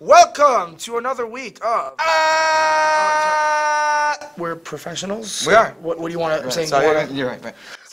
Welcome to another week of. Uh, We're professionals. We are. What, what do you want to Right, say? sorry, You you're, wanna- you're right,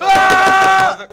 right.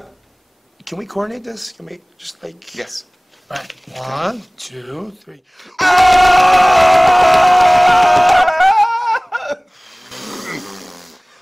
Can we coordinate this? Can we just like? Yes. Right. One, two, three.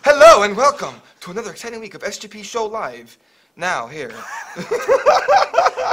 Hello and welcome to another exciting week of SGP Show Live. Now here.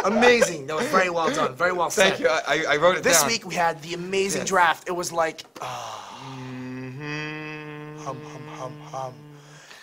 Amazing. That was very well done. Very well said. Thank you. I, I- wrote it This down. week we had the amazing Yes. draft. It was like Mhm. hum hum hum hum,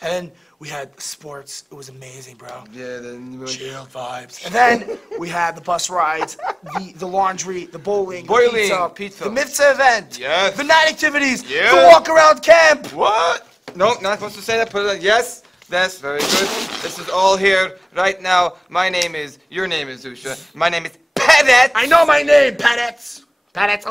and then we had sports. It was amazing, bro. Yeah. Then we Chill vibes. And then we had the bus rides, the, the laundry, the bowling, the pizza, pizza. the mitzvah event, Yes. the night activities, Yeah. the walk around camp. What? No, not supposed to say that. Put it on. Yes. That's very good. This is all here right now. My name is. Your name is Zusha. My name is Pettit. I know my name, Petits. Petits, a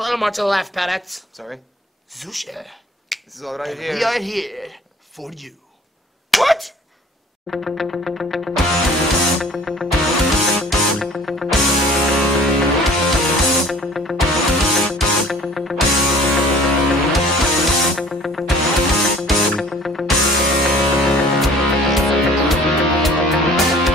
little more to the left, Petits. Sorry. Zusha, This is all right here. we are here for you. What?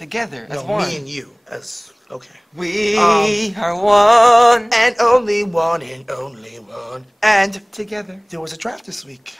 Him together as No, one. me and you as okay. We Um, are one And only one and only one. And together. there was a draft this week.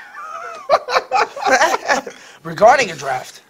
Regarding a draft,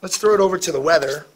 let's throw it over to the weather.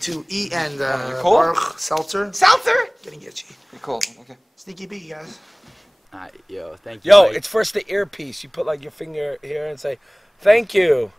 To E and uh, Nicole? Baruch Seltzer. Seltzer. Getting itchy. You Cool. Okay. Sneaky B, guys. Alright, yo, thank you. Yo, Mike. it's first the earpiece. You put like your finger here and say, "Thank you."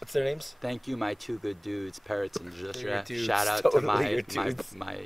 What's their names? thank you, my two good dudes, Parrots and Joshua. dudes, Shout out totally to my my, dudes. my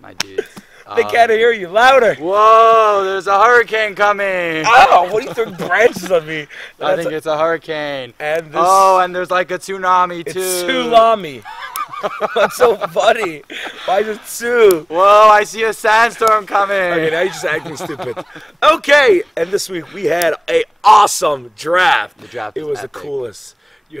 my dudes. They Um, can't hear you louder. Whoa, there's a hurricane coming. Oh, what are you throwing branches on me? I That's think a- it's a hurricane. and this. Oh, and there's like a tsunami it's too. tsunami. That's so funny. Why is it Sue? Whoa, I see a sandstorm coming. Okay, now you're just acting stupid. Okay, and this week we had a awesome draft. The draft It was was the coolest. You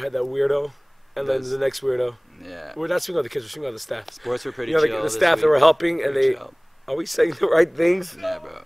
had that weirdo, and then the next weirdo. yeah. We're not speaking about the kids. We're speaking about the staff. Sports were pretty You know, the, chill. the staff that were helping, and they chill. are we saying the right things? Yeah, bro.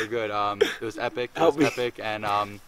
We're good. Um, it was epic. It was epic, and um,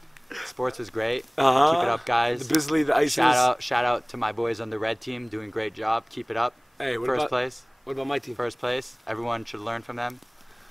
sports was great. Uh-huh. Keep it up, guys. The Bisley, the Isis. Shout out, shout out to my boys on the red team, doing great job. Keep it up. Hey, what First about place, what about my team? first place. Everyone should learn from them.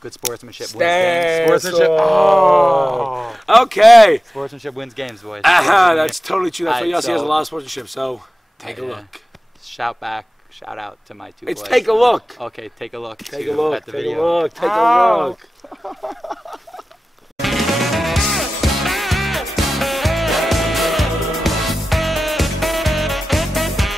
Good sportsmanship wins games. Sportsmanship. Oh. oh. Okay. Sportsmanship wins games, boys. Aha, that's totally true. That's why Alright, Yossi has a lot of sportsmanship. So take a look. Shout back. Shout out to my two It's boys. take a look. Okay, take a look. Take a look. At the Take a look. Take Ow. a look.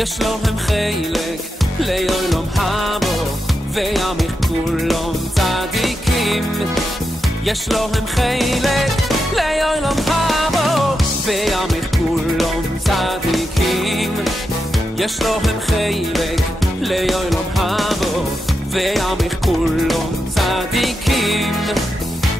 יש להם חלק לעולם הבא. וימיך כולם צדיקים, יש להם חלק לעולם הבא. וימיך כולם צדיקים, יש להם חלק לעולם הבא. וימיך כולם צדיקים.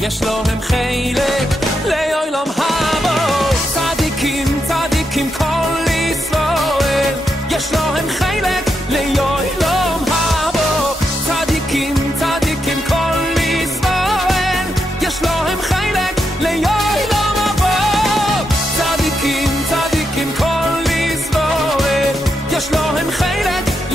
יש להם חלק לעולם הבא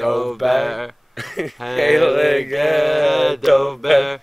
Dove Bear. Hail Dove Bear.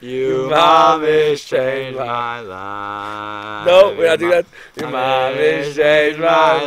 You Your mom mom has has changed changed my life. No, we gotta do Your that. Your mom has changed my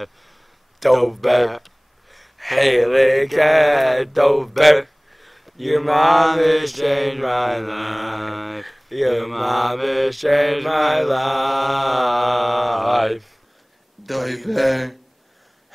life. Dove Bear. Hail again, Dove Bear. Your mom has changed my life. Your mom has changed my life. Doiber.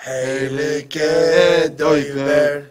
Hail again, Doiber.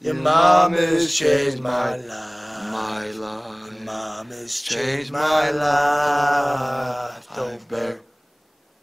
Your mom has changed my life. My life. Mom has Changed my life. Doiber.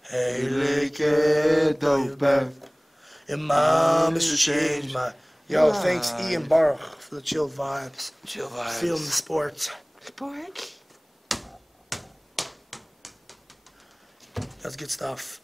Hail again, Your mom has changed my. Yo, thanks Ian Baruch for the chill vibes. Chill vibes. Feeling the sports. Sports. That's good stuff.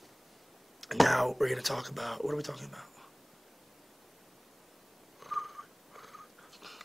And now we're gonna talk about what are we talking about?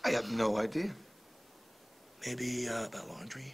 I have no idea. Maybe uh, about laundry,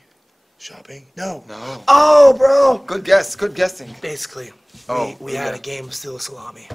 shopping. No. No. Oh, bro. Good guess. Good guessing. Basically, Oh, we, we had a game of steal salami.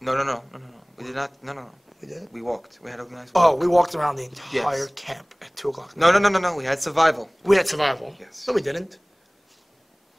No, no, no, no, no, no. We did not. No, no, no. We did. We walked. We had a nice Oh, we walked around the entire Yes. camp at two o'clock. No, no, no, no, no. We had survival. We had survival. Yes. No, we didn't.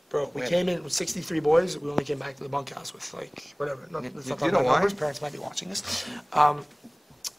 Bro, we We had- came in with 63 boys. We only came back to the bunkhouse with like whatever. No, You- let's you- not you know about why? numbers. Parents might be watching this. Um,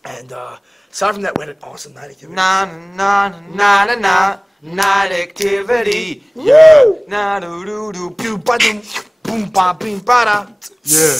and uh, aside from that, we had an awesome night activity. Na na na na na na. Night activity. Yeah. Na do do do. Boom, ba doom, boom, ba boom, ba da. Yeah.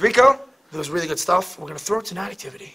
Rico. It was really good stuff. We're gonna throw it to night activity.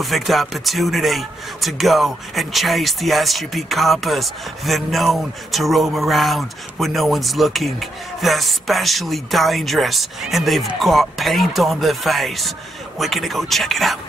perfect opportunity to go and chase the SGP campers. They're known to roam around when no one's looking. They're especially dangerous and they've got paint on their face. We're gonna go check it out.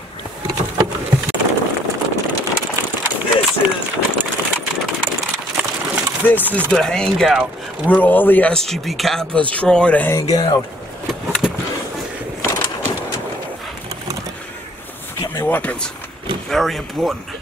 This is this is the hangout where all the SGP campers try to hang out. Get me weapons. Very important. Be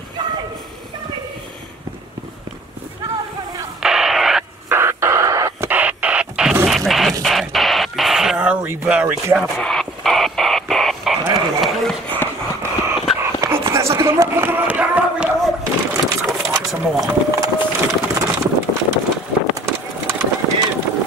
very, very careful. Let's go find some more.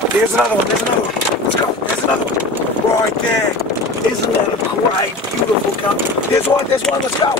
There's another one, there's another one. Let's go, there's another one. Right there. Isn't that a great, beautiful company? There's one, there's one, let's go.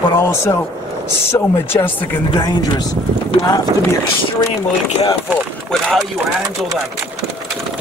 But also, so majestic and dangerous. You have to be extremely careful with how you handle them.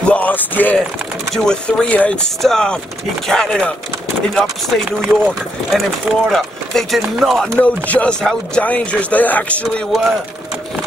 Last year, do a three-head staff in Canada, in upstate New York, and in Florida. They did not know just how dangerous they actually were.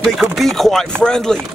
They could be quite friendly,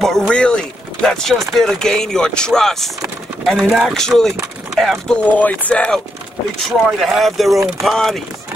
but really, that's just there to gain your trust. And then actually, after lights out, they try to have their own parties.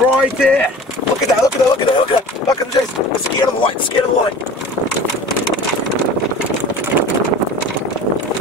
Right there. Look at that, look at that, look at that, look at that. Look at them, Jason. They're scared of the light, scared of the light.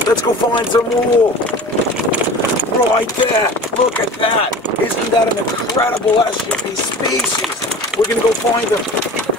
Let's go find some more. Right there. Look at that. Isn't that an incredible SUV species? We're gonna go find them.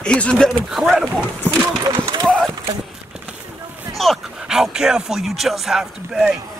Isn't that incredible? Look at the front. Look how careful you just have to be.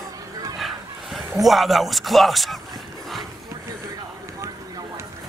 Wow, that was close.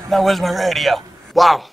Now where's my radio? Wow.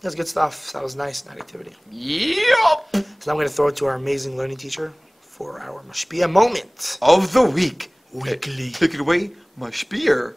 That's good stuff. That was nice, night activity. Yup. So now I'm going to throw it to our amazing learning teacher for our Mashpia moment. Of the week. Weekly. Take it away, my spear.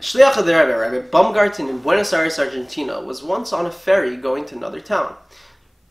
Shliach of the Rebbe, Rabbi Baumgarten in Buenos Aires, Argentina, was once on a ferry going to another town.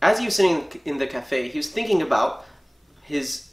As he was sitting in the cafe, he was thinking about his.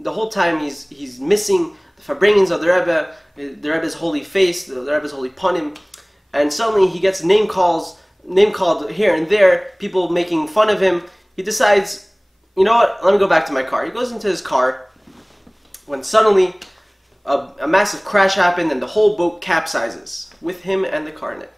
The whole time he's he's missing the Farbrengens of the Rebbe, the Rebbe's holy face, the Rebbe's holy panim, and suddenly he gets name calls, name called here and there, people making fun of him. He decides, you know what? Let me go back to my car. He goes into his car, when suddenly a, a massive crash happened and the whole boat capsizes with him and the car in it.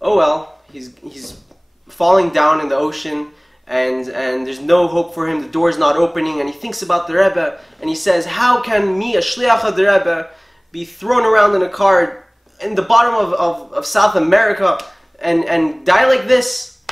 Oh well, he's he's falling down in the ocean and and there's no hope for him. The door's not opening and he thinks about the Rebbe and he says, "How can me, a shliach of the Rebbe, be thrown around in a car in the bottom of, of, of South America and and die like this?"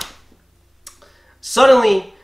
Suddenly,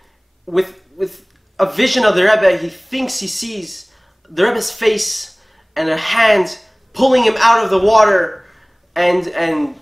with with a vision of the Rebbe, he thinks he sees the Rebbe's face and a hand pulling him out of the water and and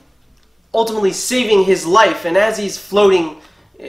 ultimately saving his life. And as he's floating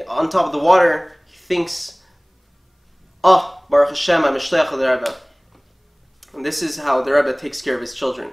on top of the water, he thinks, "Oh, Baruch Hashem, I'm a shliach of the Rebbe." And this is how the Rebbe takes care of his children.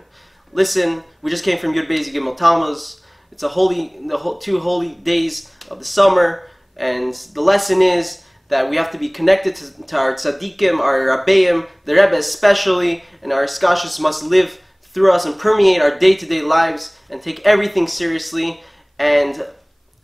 Listen, we just came from Yud Beis Gimel Tammuz. It's a holy, the two holy days of the summer, and the lesson is that we have to be connected to, to our tzaddikim, our rabbeim, the Rebbe especially, and our skashus must live through us and permeate our day-to-day lives and take everything seriously and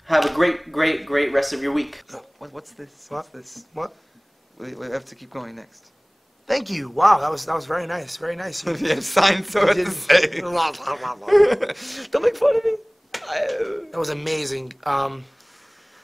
have a great, great, great rest of your week. What, what's this? What's this? What? We, we have to keep going next. Thank you. Wow, that was that was very nice. Very nice. You- you have signs so what to say. Don't make fun of me. That was amazing. Um,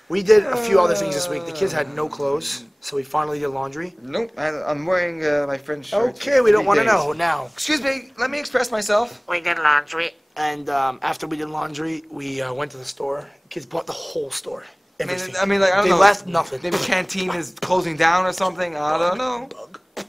we did a few other things this week. The kids had no clothes, so we finally did laundry. Nope, I, I'm wearing uh, my friend's shirt. Okay, we don't want to know now. Excuse me, let me express myself. We did laundry, and um, after we did laundry, we uh, went to the store. The Kids bought the whole store. I mean, Everything. I mean, like, I don't they know. left nothing. Maybe canteen is closing down or something. I don't know. Did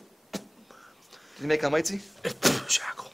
you make a mitzi? Shackle.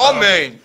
Amen.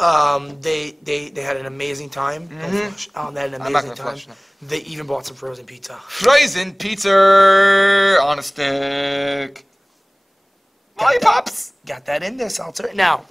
Um, they they they had an amazing time. Don't flush. Um, they had an Mm-hmm. Amazing time. flush, no. They even bought some frozen pizza. Frozen pizza on a stick. Lollipops. Got that in there, seltzer. Now,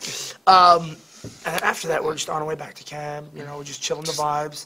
um, and then after that, we're just on our way back to camp. You know, we're just chilling the vibes,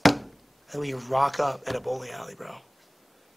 and we rock up at a bowling alley, bro.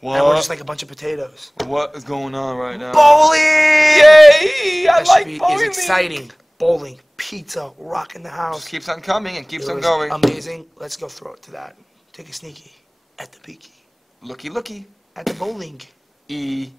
And we're just like a bunch of potatoes. What is going on right now? Bowling! Yay! I That like be, bowling. is exciting. Bowling, pizza, rocking the house. Just keeps on coming and keeps It on going. Amazing. Let's go throw it to that. Take a sneaky at the peaky looky, looky. at the bowling. E.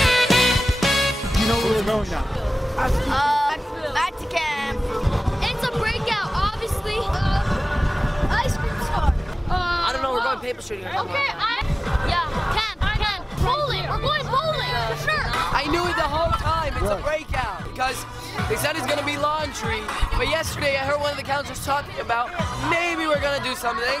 We're going paper shooting. Okay, I. Yeah, camp, camp, bowling. We're going bowling for sure. I knew it the whole time. It's a breakout because they said it's gonna be laundry. But yesterday I heard one of the counselors talking about maybe we're gonna do something.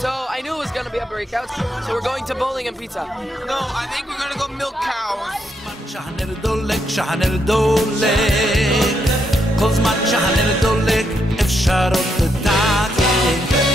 So I knew it was gonna be a breakout. So we're going to bowling and pizza. No, I think we're gonna go milk cows.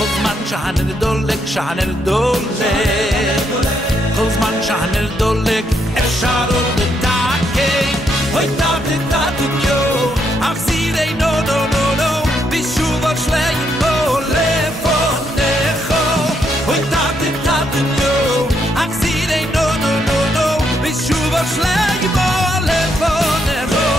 Kholz man shahane de dolek, shahane de dolek. Kholz man shahane de dolek, er shahane de dake. Hoy tat de tat du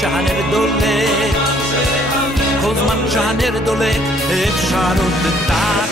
שהנר דולק כל זמן שהנר דולק אפשר עוד לתקן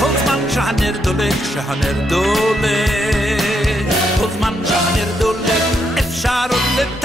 כל זמן שהנר דולק שהנר דולק כל זמן שהנר דולק אפשר עוד לתקן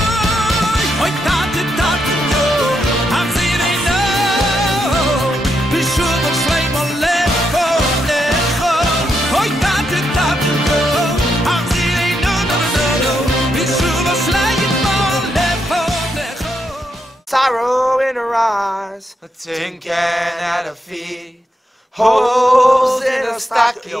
A tin can at her feet, holes in her stockings, Yo,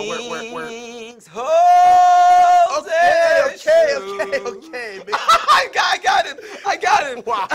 holes Okay, in okay, her okay, shoes. okay. man. I got, I got him. I got him. Wow.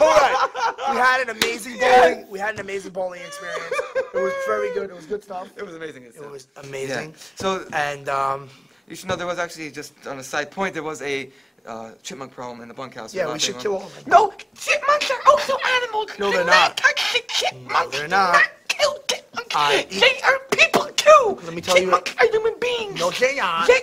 All right. We had an amazing bowling. We had an amazing bowling experience. It was very good. It was good stuff. It was amazing. It was amazing. Yeah. So And um, you should know there was actually just on a side point there was a uh, chipmunk problem in the bunkhouse. yeah, we not should kill all of them. No, chipmunks are also animals. No, they're not. touch the chipmunks. No, they're not. Kill chipmunks. I- they are people too. Let me tell you- chipmunks are human beings. No, they are. They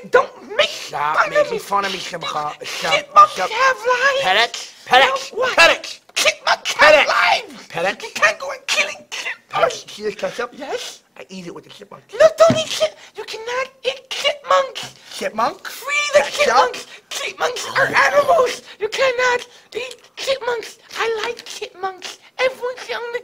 don't make Stop fun of making me. fun of me, Simcha. Chipmunks have lives. Paddock. Paddock. No? Paddock. Chipmunks have lives. Paddock. You can't go and killing chipmunks. See this ketchup? Yes. I eat it with the chipmunk. No, don't eat chip. You cannot eat chipmunks. Chipmunk? Free the Ketchup? chipmunks. Chipmunks are animals. You cannot eat chipmunks. I like chipmunks. Everyone's young the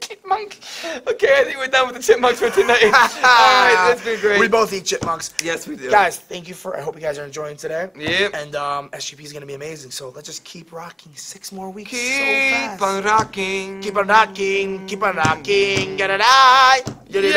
chipmunks. Okay, I think we're done with the chipmunks for tonight. All right, that's been great. We both eat chipmunks. Yes, we do. Guys, thank you for. I hope you guys are enjoying today. Yep. And um, SGP is gonna be amazing. So let's just keep rocking. Six more weeks. so Keep fast. on rocking. Keep on rocking. Keep on rocking. Get it out. Yay, we'll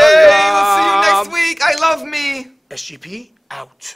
see you next week. I love me. SGP out.